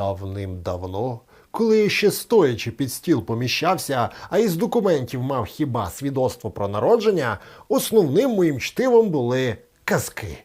Давним-давно, коли я ще стоячи під стіл поміщався, а із документів мав хіба свідоцтво про народження, основним моїм чтивом були казки.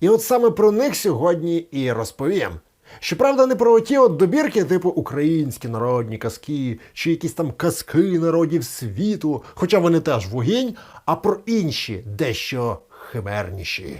І от саме про них сьогодні і розповім. Щоправда, не про ті от добірки, типу українські народні казки, чи якісь там казки народів світу, хоча вони теж вогінь, а про інші, дещо химерніші.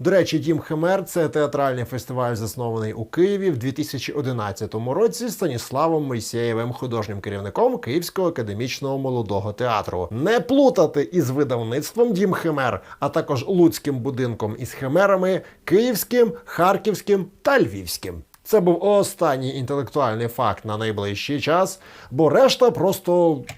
До речі, Дім Химер це театральний фестиваль, заснований у Києві в 2011 році Станіславом Мойсєєвим, художнім керівником Київського академічного молодого театру. Не плутати із видавництвом Дім Химер, а також Луцьким будинком із химерами, Київським, Харківським та Львівським. Це був останній інтелектуальний факт на найближчий час, бо решта просто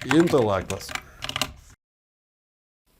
інтелектас.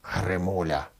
Гримуля.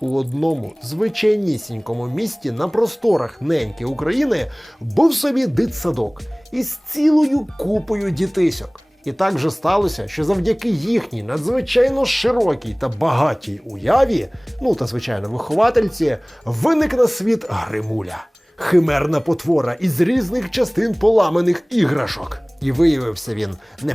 У одному звичайнісінькому місті на просторах неньки України був собі дитсадок із цілою купою дітисьок. І так вже сталося, що завдяки їхній надзвичайно широкій та багатій уяві, ну та звичайно виховательці, виник на світ Гримуля. Химерна потвора із різних частин поламаних іграшок. І виявився він не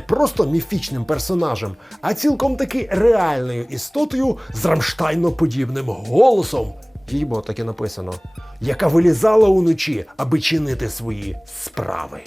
просто міфічним персонажем, а цілком таки реальною істотою з рамштайноподібним голосом. Їй бо так і написано, яка вилізала уночі, аби чинити свої справи.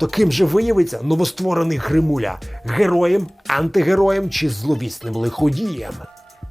То ким же виявиться новостворений Гримуля героєм, антигероєм чи зловісним лиходієм?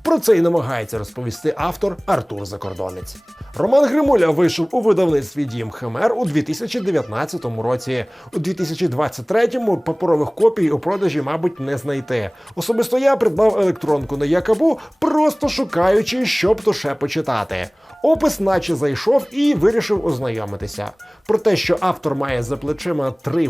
Про це і намагається розповісти автор Артур Закордонець. Роман Гримуля вийшов у видавництві Дім Химер у 2019 році. У 2023-му паперових копій у продажі, мабуть, не знайти. Особисто я придбав електронку на Якабу, просто шукаючи, щоб то почитати. Опис, наче зайшов, і вирішив ознайомитися. Про те, що автор має за плечима три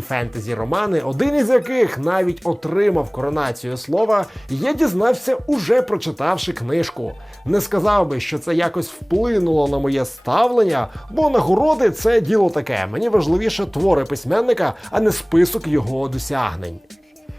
фентезі романи, один із яких навіть отримав коронацію слова, я дізнався, уже прочитавши книжку. Не сказав би, що це якось вплинуло на моє ставлення, бо нагороди це діло таке. Мені важливіше твори письменника, а не список його досягнень.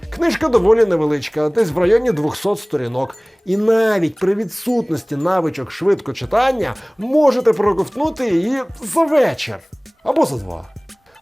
Книжка доволі невеличка, десь в районі 200 сторінок. І навіть при відсутності навичок швидкочитання можете проковтнути її за вечір або за два.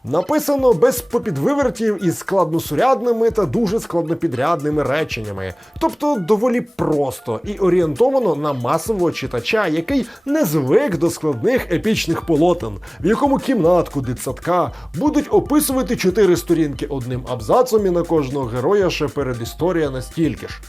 Написано без попідвивертів із складносурядними та дуже складнопідрядними реченнями, тобто доволі просто і орієнтовано на масового читача, який не звик до складних епічних полотен, в якому кімнатку дитсадка будуть описувати чотири сторінки одним абзацом і на кожного героя ще передісторія настільки ж.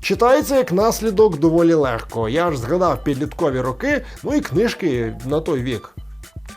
Читається як наслідок доволі легко. Я ж згадав підліткові роки, ну і книжки на той вік.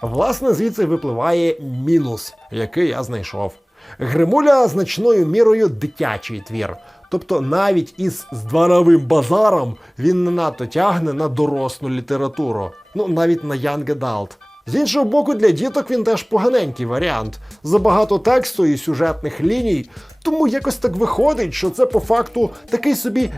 Власне, звідси випливає мінус, який я знайшов. Гримуля значною мірою дитячий твір. Тобто навіть із здвановим базаром він не надто тягне на дорослу літературу, ну навіть на young adult. З іншого боку, для діток він теж поганенький варіант. Забагато тексту і сюжетних ліній, тому якось так виходить, що це по факту такий собі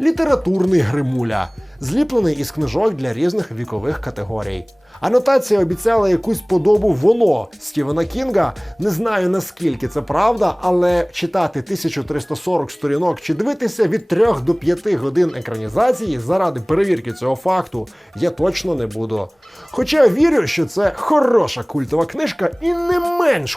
літературний гримуля, зліплений із книжок для різних вікових категорій. Анотація обіцяла якусь подобу воно Стівена Кінга. Не знаю наскільки це правда, але читати 1340 сторінок чи дивитися від 3 до 5 годин екранізації заради перевірки цього факту я точно не буду. Хоча вірю, що це хороша культова книжка і не менш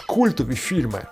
культові фільми.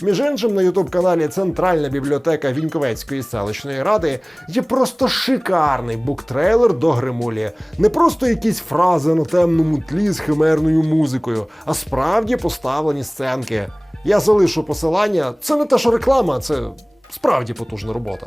Між іншим, на ютуб-каналі Центральна бібліотека Віньковецької селищної ради є просто шикарний буктрейлер до Гримулі. Не просто якісь фрази на темному тлі з химерною музикою, а справді поставлені сценки. Я залишу посилання. Це не те, що реклама, це справді потужна робота.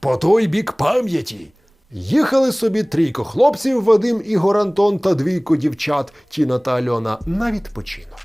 По той бік пам'яті. Їхали собі трійко хлопців Вадим, Ігор Антон та двійко дівчат Тіна та Альона на відпочинок.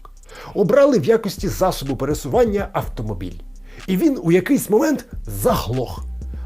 Обрали в якості засобу пересування автомобіль. І він у якийсь момент заглох.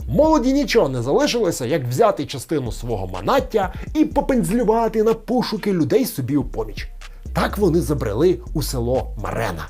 Молоді нічого не залишилося, як взяти частину свого манаття і попензлювати на пошуки людей собі у поміч. Так вони забрели у село Марена.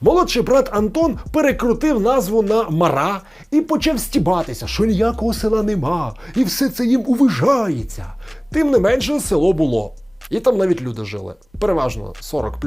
Молодший брат Антон перекрутив назву на Мара і почав стібатися, що ніякого села нема, і все це їм увижається. Тим не менше, село було. І там навіть люди жили, переважно 40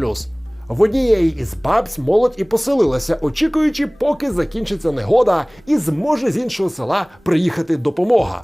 В однієї із бабць молодь і поселилася, очікуючи, поки закінчиться негода, і зможе з іншого села приїхати допомога.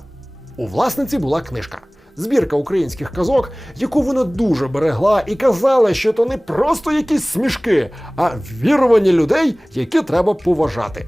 У власниці була книжка. Збірка українських казок, яку вона дуже берегла і казала, що то не просто якісь смішки, а вірування людей, які треба поважати.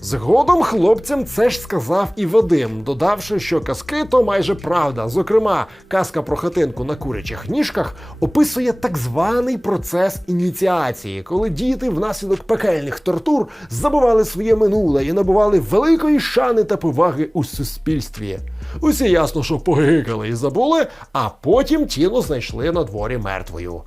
Згодом хлопцям це ж сказав і Вадим, додавши, що казки то майже правда. Зокрема, казка про хатинку на курячих ніжках описує так званий процес ініціації, коли діти внаслідок пекельних тортур забували своє минуле і набували великої шани та поваги у суспільстві. Усі ясно, що погикали і забули, а потім тіло знайшли на дворі мертвою.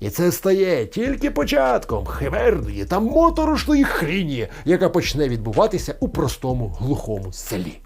І це стає тільки початком химерної та моторошної хріні, яка почне відбуватися у простому глухому селі.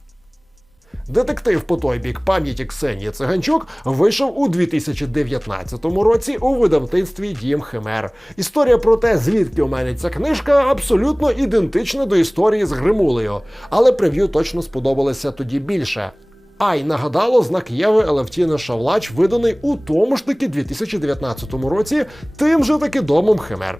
Детектив по той бік пам'яті Ксенії Циганчук вийшов у 2019 році у видавництві Дім Химер. Історія про те, звідки у мене ця книжка, абсолютно ідентична до історії з Гримулею, але прев'ю точно сподобалося тоді більше. А й нагадало знак Єви Елевтіни Шавлач, виданий у тому ж таки 2019 році тим же таки домом Химер.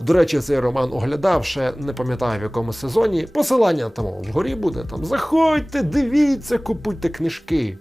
До речі, цей роман оглядав ще не пам'ятаю в якому сезоні. Посилання там вгорі буде там. Заходьте, дивіться, купуйте книжки.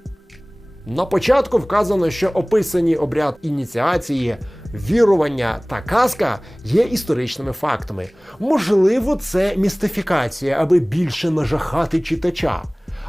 На початку вказано, що описані обряд ініціації, вірування та казка є історичними фактами. Можливо, це містифікація, аби більше нажахати читача.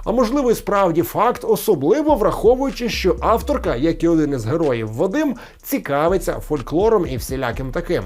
А можливо, і справді факт, особливо враховуючи, що авторка, як і один із героїв Вадим, цікавиться фольклором і всіляким таким.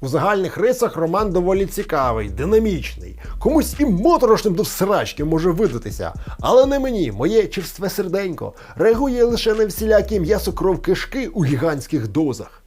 У загальних рисах роман доволі цікавий, динамічний. Комусь і моторошним до всрачки може видатися. Але не мені, моє черстве серденько реагує лише на всілякі м'ясокров кишки у гігантських дозах.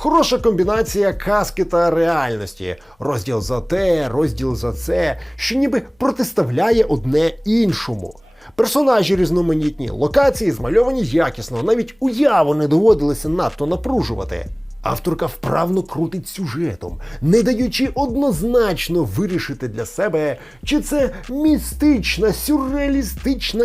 Хороша комбінація казки та реальності. Розділ за те, розділ за це, що ніби протиставляє одне іншому. Персонажі різноманітні, локації змальовані якісно, навіть уяву не доводилося надто напружувати. Авторка вправно крутить сюжетом, не даючи однозначно вирішити для себе, чи це містична, сюрреалістична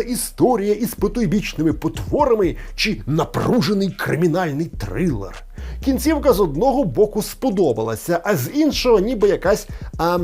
історія із потойбічними потворами, чи напружений кримінальний трилер. Кінцівка з одного боку сподобалася, а з іншого, ніби якась а,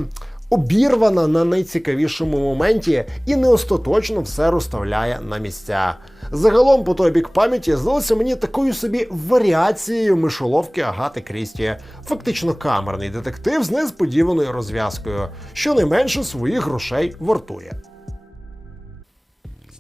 обірвана на найцікавішому моменті і не остаточно все розставляє на місця. Загалом, по той бік пам'яті здалося мені такою собі варіацією мишоловки Агати Крісті, фактично камерний детектив з несподіваною розв'язкою, що не менше своїх грошей вартує.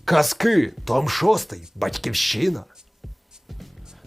Казки, Том 6, Батьківщина.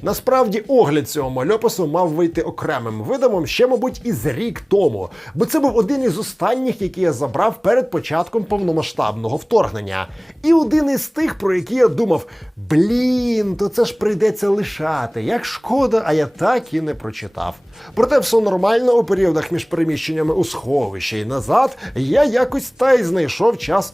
Насправді огляд цього мальопису мав вийти окремим видавом ще, мабуть, із рік тому, бо це був один із останніх, який я забрав перед початком повномасштабного вторгнення. І один із тих, про які я думав: блін, то це ж прийдеться лишати. Як шкода, а я так і не прочитав. Проте все нормально у періодах між переміщеннями у сховище і назад. Я якось та й знайшов час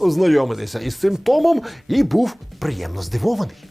ознайомитися із цим томом і був приємно здивований.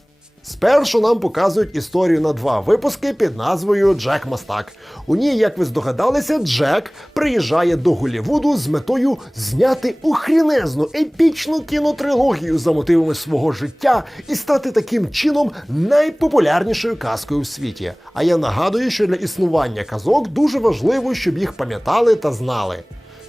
Спершу нам показують історію на два випуски під назвою Джек Мастак. У ній, як ви здогадалися, Джек приїжджає до Голлівуду з метою зняти охрінезну епічну кінотрилогію за мотивами свого життя і стати таким чином найпопулярнішою казкою в світі. А я нагадую, що для існування казок дуже важливо, щоб їх пам'ятали та знали.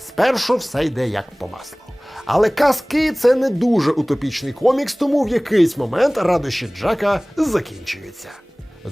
Спершу все йде як по маслу. Але казки це не дуже утопічний комікс, тому в якийсь момент радощі Джека закінчуються.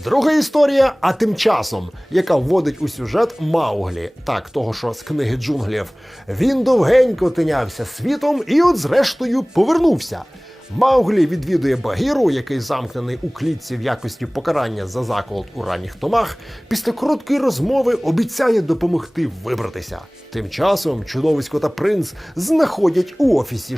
Друга історія, а тим часом, яка вводить у сюжет Мауглі, так того, що з книги джунглів. Він довгенько тинявся світом і, от, зрештою, повернувся. Мауглі відвідує Багіру, який замкнений у клітці в якості покарання за заколот у ранніх томах. Після короткої розмови обіцяє допомогти вибратися. Тим часом чудовисько та принц знаходять у офісі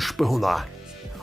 шпигуна.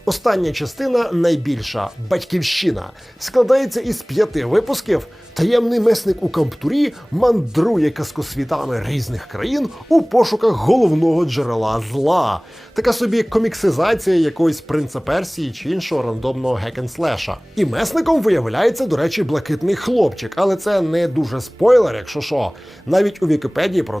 Остання частина найбільша батьківщина складається із п'яти випусків. Таємний месник у Камптурі мандрує казкосвітами різних країн у пошуках головного джерела зла. Така собі коміксизація якоїсь принца Персії чи іншого рандомного гекенслеша. І месником виявляється, до речі, блакитний хлопчик, але це не дуже спойлер, якщо що. Навіть у Вікіпедії про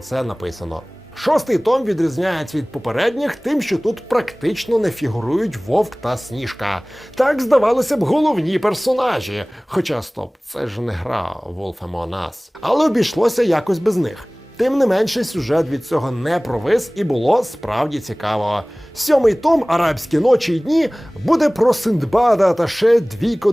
це написано. Шостий том відрізняється від попередніх тим, що тут практично не фігурують вовк та сніжка. Так здавалося б, головні персонажі. Хоча стоп, це ж не гра Wolf Among Us. Але обійшлося якось без них. Тим не менше, сюжет від цього не провис і було справді цікаво. Сьомий том Арабські ночі й дні буде про Синдбада та ще двійко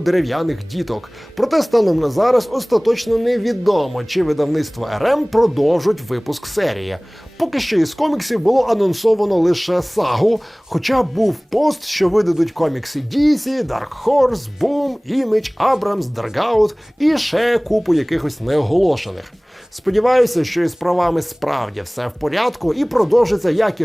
дерев'яних діток. Проте станом на зараз остаточно невідомо, чи видавництво РМ продовжуть випуск серії. Поки що із коміксів було анонсовано лише сагу, хоча був пост, що видадуть комікси DC, Dark Horse, Boom, Image, Abrams, Dargout і ще купу якихось неоголошених. Сподіваюся, що із правами справді все в порядку і продовжиться, як і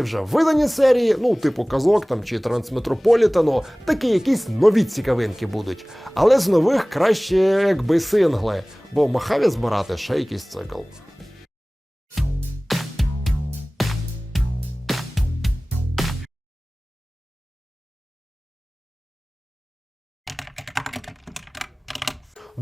вже видані серії, ну типу казок там чи трансметрополітану, такі якісь нові цікавинки будуть. Але з нових краще якби сингли, бо махаві збирати ще якийсь цикл.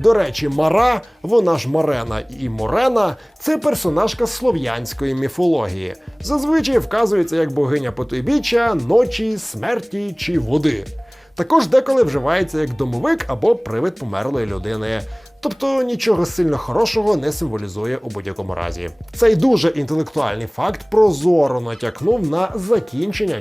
До речі, Мара, вона ж Марена і Морена, це персонажка слов'янської міфології. Зазвичай вказується як богиня потойбіччя, ночі, смерті чи води. Також деколи вживається як домовик або привид померлої людини. Тобто нічого сильно хорошого не символізує у будь-якому разі. Цей дуже інтелектуальний факт прозоро натякнув на закінчення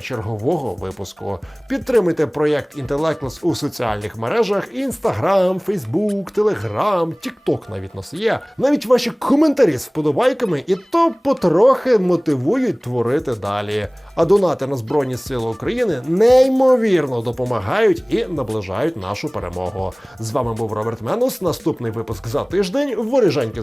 чергового випуску. Підтримуйте проєкт Інтелеклес у соціальних мережах: Інстаграм, Фейсбук, Телеграм, Тікток навіть нас є. Навіть ваші коментарі з вподобайками і то потрохи мотивують творити далі. А донати на Збройні Сили України неймовірно допомагають і наближають нашу перемогу. З вами був Роберт Менус. Наступний випуск за тиждень. Воріженьки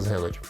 згинуть.